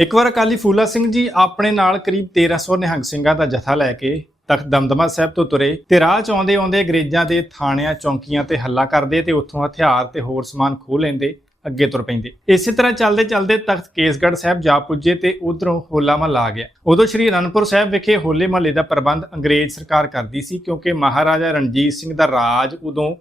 ਇੱਕ ਵਾਰ ਅਕਾਲੀ ਫੂਲਾ ਸਿੰਘ ਜੀ ਆਪਣੇ ਨਾਲ ਕਰੀਬ 1300 ਨਿਹੰਗ ਸਿੰਘਾਂ ਦਾ ਜਥਾ ਲੈ ਕੇ ਤਖਤ ਦਮਦਮਾ ਸਾਹਿਬ ਤੋਂ ਤੁਰੇ ਤੇ ਰਾਹ ਚ ਆਉਂਦੇ ਆਉਂਦੇ ਅੰਗਰੇਜ਼ਾਂ ਦੇ ਥਾਣਿਆਂ, ਚੌਂਕੀਆਂ ਤੇ ਹੱਲਾ ਕਰਦੇ ਤੇ ਉੱਥੋਂ ਹਥਿਆਰ ਤੇ ਹੋਰ ਸਮਾਨ ਖੋਹ ਲੈਂਦੇ, ਅੱਗੇ ਤੁਰ ਪੈਂਦੇ। ਇਸੇ ਤਰ੍ਹਾਂ ਚੱਲਦੇ ਚੱਲਦੇ ਤਖਤ ਕੇਸਗੜ੍ਹ ਸਾਹਿਬ ਜਾ ਪੁੱਜੇ ਤੇ ਉਧਰੋਂ ਹੋਲਾ ਮਹੱਲਾ ਆ ਗਿਆ। ਉਦੋਂ ਸ਼੍ਰੀ ਅਨੰਦਪੁਰ ਸਾਹਿਬ ਵਿਖੇ ਹੋਲੇ ਮਹੱਲੇ ਦਾ ਪ੍ਰਬੰਧ ਅੰਗਰੇਜ਼ ਸਰਕਾਰ ਕਰਦੀ ਸੀ ਕਿਉਂਕਿ ਮਹਾਰਾਜਾ ਰਣਜੀਤ ਸਿੰਘ ਦਾ ਰਾਜ ਉਦੋਂ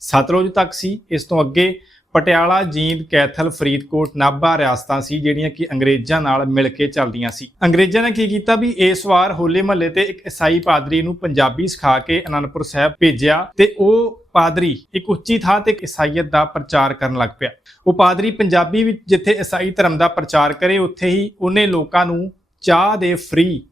ਸਤਲੁਜ ਤੱਕ ਸੀ। ਇਸ ਤੋਂ ਅੱਗੇ ਪਟਿਆਲਾ, ਜੀਂਦ, ਕੈਥਲ, ਫਰੀਦਕੋਟ, ਨਾਭਾ ਰਿਆਸਤਾਂ ਸੀ ਜਿਹੜੀਆਂ ਕਿ ਅੰਗਰੇਜ਼ਾਂ ਨਾਲ ਮਿਲ ਕੇ ਚੱਲਦੀਆਂ ਸੀ। ਅੰਗਰੇਜ਼ਾਂ ਨੇ ਕੀ ਕੀਤਾ ਵੀ ਇਸ ਵਾਰ ਹੋਲੇ ਮਹੱਲੇ ਤੇ ਇੱਕ ਈਸਾਈ ਪਾਦਰੀ ਨੂੰ ਪੰਜਾਬੀ ਸਿਖਾ ਕੇ ਅਨੰਦਪੁਰ ਸਾਹਿਬ ਭੇਜਿਆ ਤੇ ਉਹ ਪਾਦਰੀ ਇੱਕ ਉੱਚੀ ਥਾਂ ਤੇ ਈਸਾਈਅਤ ਦਾ ਪ੍ਰਚਾਰ ਕਰਨ ਲੱਗ ਪਿਆ। ਉਹ ਪਾਦਰੀ ਪੰਜਾਬੀ ਵਿੱਚ ਜਿੱਥੇ ਈਸਾਈ ਧਰਮ ਦਾ ਪ੍ਰਚਾਰ ਕਰੇ, ਉੱਥੇ ਹੀ ਉਹਨੇ ਲੋਕਾਂ ਨੂੰ ਚਾਹ ਦੇ ਫ੍ਰੀ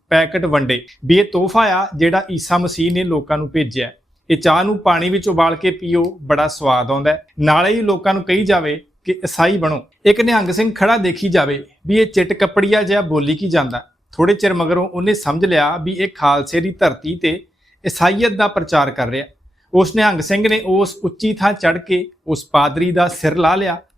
ਪੈਕਟ ਵੰਡੇ। ਵੀ ਇਹ ਤੋਹਫਾ ਆ ਜਿਹੜਾ ਈਸਾ ਮਸੀਹ ਨੇ ਲੋਕਾਂ ਨੂੰ ਭੇਜਿਆ। ਇਹ ਚਾਹ ਨੂੰ ਪਾਣੀ ਵਿੱਚ ਉਬਾਲ ਕੇ ਪੀਓ, ਬੜਾ ਸਵਾਦ ਆਉਂਦਾ ਨਾਲੇ ਹੀ ਲੋਕਾਂ ਨੂੰ ਕਹੀ ਜਾਵੇ ਕਿ ਈਸਾਈ ਬਣੋ। ਇੱਕ ਨਿਹੰਗ ਸਿੰਘ ਖੜਾ ਦੇਖੀ ਜਾਵੇ ਵੀ ਇਹ ਚਿੱਟ ਕੱਪੜੀਆ ਜਿਹਾ ਬੋਲੀ ਕੀ ਜਾਂਦਾ। ਥੋੜੇ ਚਿਰ ਮਗਰੋਂ ਉਹਨੇ ਸਮਝ ਲਿਆ ਵੀ ਇਹ ਖਾਲਸੇ ਦੀ ਧਰਤੀ ਤੇ ਈਸਾਈਅਤ ਦਾ ਪ੍ਰਚਾਰ ਕਰ ਰਿਹਾ। ਉਸ ਨਿਹੰਗ ਸਿੰਘ ਨੇ ਉਸ ਉੱਚੀ ਥਾਂ ਚੜ ਕੇ ਉਸ ਪਾਦਰੀ ਦਾ ਸਿਰ ਲਾ ਲਿਆ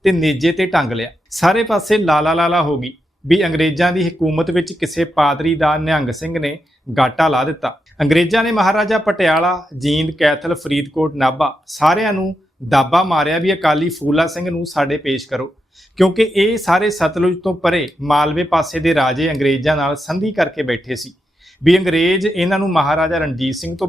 ਤੇ ਨੇਜੇ ਤੇ ਟੰਗ ਲਿਆ। ਸਾਰੇ ਪਾਸੇ ਲਾਲਾ ਲਾਲਾ ਹੋ ਗਈ। ਵੀ ਅੰਗਰੇਜ਼ਾਂ ਦੀ ਹਕੂਮਤ ਵਿੱਚ ਕਿਸੇ ਪਾਦਰੀ ਦਾ ਨਿਹੰਗ ਸਿੰਘ ਨੇ ਗਾਟਾ ਲਾ ਦਿੱਤਾ। ਅੰਗਰੇਜ਼ਾਂ ਨੇ ਮਹਾਰਾਜਾ ਪਟਿਆਲਾ, ਜੀਂਦ, ਕੈਥਲ, ਫਰੀਦਕੋਟ, ਨਾਭਾ ਸਾਰਿਆਂ ਨੂੰ ਦਾਬਾ ਮਾਰਿਆ ਵੀ ਅਕਾਲੀ ਫੂਲਾ ਸਿੰਘ ਨੂੰ ਸਾਡੇ ਪੇਸ਼ ਕਰੋ। ਕਿਉਂਕਿ ਇਹ ਸਾਰੇ ਸਤਲੁਜ ਤੋਂ ਪਰੇ ਮਾਲਵੇ ਪਾਸੇ ਦੇ ਰਾਜੇ ਅੰਗਰੇਜ਼ਾਂ ਨਾਲ ਸੰਧੀ ਕਰਕੇ ਬੈਠੇ ਸੀ। ਵੀ ਅੰਗਰੇਜ਼ ਇਹਨਾਂ ਨੂੰ ਮਹਾਰਾਜਾ ਰਣਜੀਤ ਸਿੰਘ ਤੋਂ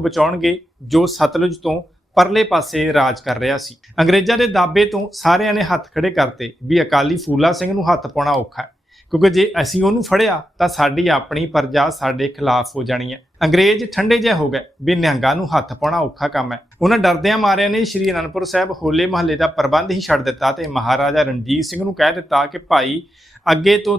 ਬਚਾਉਣਗੇ, ਜੋ ਸਤਲੁਜ ਤੋਂ ਪਰਲੇ ਪਾਸੇ ਰਾਜ ਕਰ ਰਿਹਾ ਸੀ। ਅੰਗਰੇਜ਼ਾਂ ਦੇ ਦਾਬੇ ਤੋਂ ਸਾਰਿਆਂ ਨੇ ਹੱਥ ਖੜੇ ਕਰਤੇ ਵੀ ਅਕਾਲੀ ਫੂਲਾ ਸਿੰਘ ਨੂੰ ਹੱਥ ਪਾਉਣਾ ਔਖਾ ਹੈ। ਕਿਉਂਕਿ ਜੇ ਅਸੀਂ ਉਹਨੂੰ ਫੜਿਆ ਤਾਂ ਸਾਡੀ ਆਪਣੀ ਪ੍ਰਜਾ ਸਾਡੇ ਖਿਲਾਫ ਹੋ ਜਾਣੀ ਹੈ। ਅੰਗਰੇਜ਼ ਠੰਡੇ ਜਿਹੇ ਹੋ ਗਏ ਵੀ ਨਿਹੰਗਾਂ ਨੂੰ ਹੱਥ ਪਾਉਣਾ ਔਖਾ ਕੰਮ ਹੈ। ਉਹਨਾਂ ਡਰਦਿਆਂ ਮਾਰਿਆਂ ਨੇ ਸ਼੍ਰੀ ਅਨੰਦਪੁਰ ਸਾਹਿਬ ਹੋਲੇ ਮਹੱਲੇ ਦਾ ਪ੍ਰਬੰਧ ਹੀ ਛੱਡ ਦਿੱਤਾ ਤੇ ਮਹਾਰਾਜਾ ਰਣਜੀਤ ਸਿੰਘ ਨੂੰ ਕਹਿ ਦਿੱਤਾ ਕਿ ਭਾਈ, ਅੱਗੇ ਤੋਂ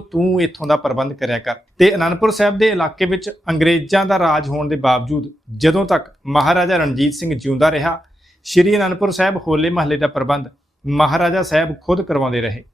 ਤੂੰ ਇੱਥੋਂ ਦਾ ਪ੍ਰਬੰਧ ਕਰਿਆ ਕਰ। ਤੇ ਅਨੰਦਪੁਰ ਸਾਹਿਬ ਦੇ ਇਲਾਕੇ ਵਿੱਚ ਅੰਗਰੇਜ਼ਾਂ ਦਾ ਰਾਜ ਹੋਣ ਦੇ ਬਾਵਜੂਦ ਜਦੋਂ ਤੱਕ ਮਹਾਰਾਜਾ ਰਣਜੀਤ ਸਿੰਘ ਜਿਉਂਦਾ ਰਿਹਾ, ਸ਼੍ਰੀ ਅਨੰਦਪੁਰ ਸਾਹਿਬ ਹੋਲੇ ਮਹੱਲੇ ਦਾ ਪ੍ਰਬੰਧ ਮਹਾਰਾਜਾ ਸਾਹਿਬ ਖੁਦ ਕਰਵਾਉਂਦੇ ਰਹੇ।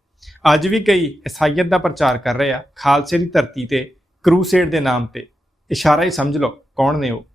ਅੱਜ ਵੀ ਕਈ ਇਸਾਈਅਤ ਦਾ ਪ੍ਰਚਾਰ ਕਰ ਰਹੇ ਆ। ਖਾਲਸੇ ਦੀ ਧਰਤੀ ਤੇ, ਕਰੂਸੇਡ ਦੇ ਨਾਮ ਤੇ। ਇਸ਼ਾਰਾ ਹੀ ਸਮਝ ਲਓ ਕੌਣ ਨੇ ਉਹ।